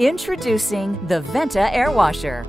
Introducing the Venta Air Washer,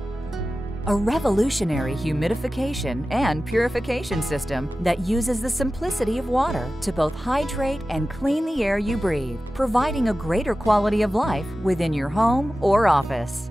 a revolutionary humidification and purification system that uses the simplicity of water to both hydrate and clean the air you breathe, providing a greater quality of life within your home or office.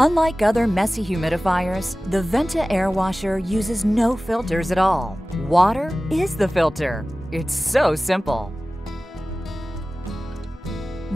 Unlike other messy humidifiers, the Venta Air Washer uses no filters at all. Water is the filter. It's so simple.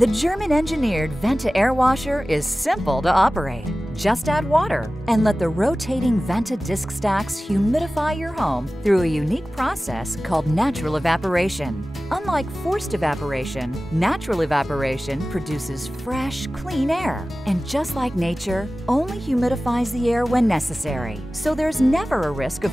The German-engineered Venta air washer is simple to operate. Just add water and let the rotating Venta disc stacks humidify your home through a unique process called natural evaporation. Unlike forced evaporation, natural evaporation produces fresh, clean air. And just like nature, only humidifies the air when necessary. So there's never a risk of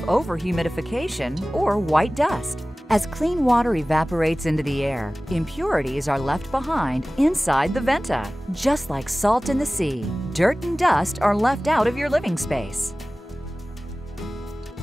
overhumidification or white dust. As clean water evaporates into the air, impurities are left behind inside the Venta. Just like salt in the sea, dirt and dust are left out of your living space.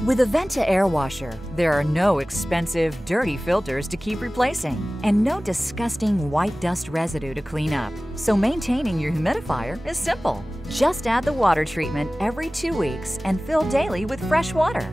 With a Venta air washer, there are no expensive, dirty filters to keep replacing and no disgusting white dust residue to clean up. So maintaining your humidifier is simple. Just add the water treatment every two weeks and fill daily with fresh water.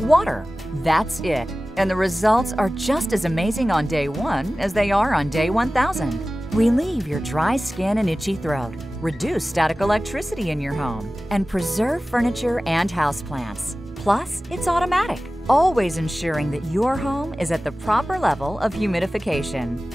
Water that's it. And the results are just as amazing on day one as they are on day 1000. Relieve your dry skin and itchy throat, reduce static electricity in your home, and preserve furniture and houseplants. Plus, it's automatic, always ensuring that your home is at the proper level of humidification.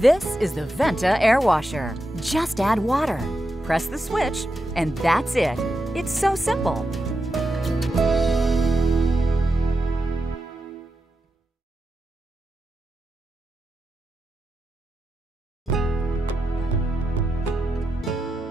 This is the Venta Air Washer. Just add water, press the switch, and that's it. It's so simple.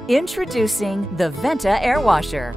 Introducing the Venta Air Washer,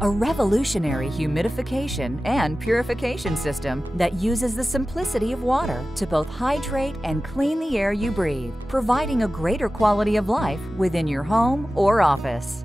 a revolutionary humidification and purification system that uses the simplicity of water to both hydrate and clean the air you breathe, providing a greater quality of life within your home or office.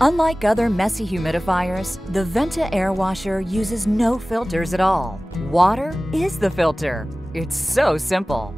Unlike other messy humidifiers, the Venta air washer uses no filters at all. Water is the filter. It's so simple.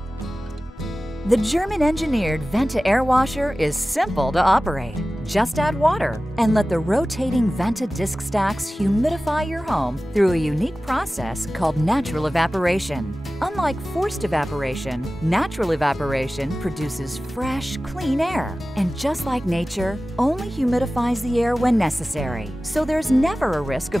The German-engineered Venta air washer is simple to operate. Just add water and let the rotating Venta disc stacks humidify your home through a unique process called natural evaporation. Unlike forced evaporation, natural evaporation produces fresh, clean air. And just like nature, only humidifies the air when necessary. So there's never a risk of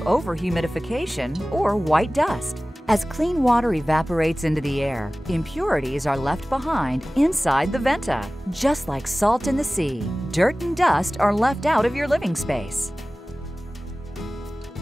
overhumidification or white dust. As clean water evaporates into the air, impurities are left behind inside the Venta. Just like salt in the sea, dirt and dust are left out of your living space.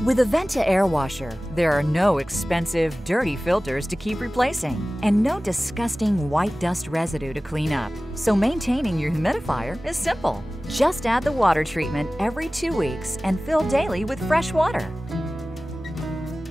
With a Venta air washer, there are no expensive, dirty filters to keep replacing and no disgusting white dust residue to clean up. So maintaining your humidifier is simple. Just add the water treatment every two weeks and fill daily with fresh water.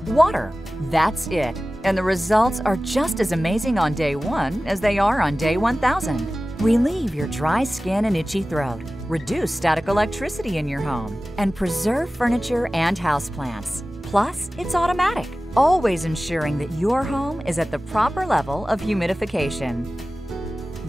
Water that's it. And the results are just as amazing on day one as they are on day 1000. Relieve your dry skin and itchy throat, reduce static electricity in your home, and preserve furniture and houseplants. Plus, it's automatic, always ensuring that your home is at the proper level of humidification.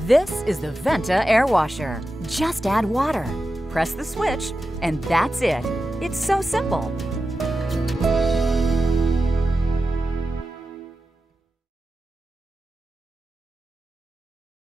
This is the Venta Air Washer. Just add water, press the switch, and that's it. It's so simple.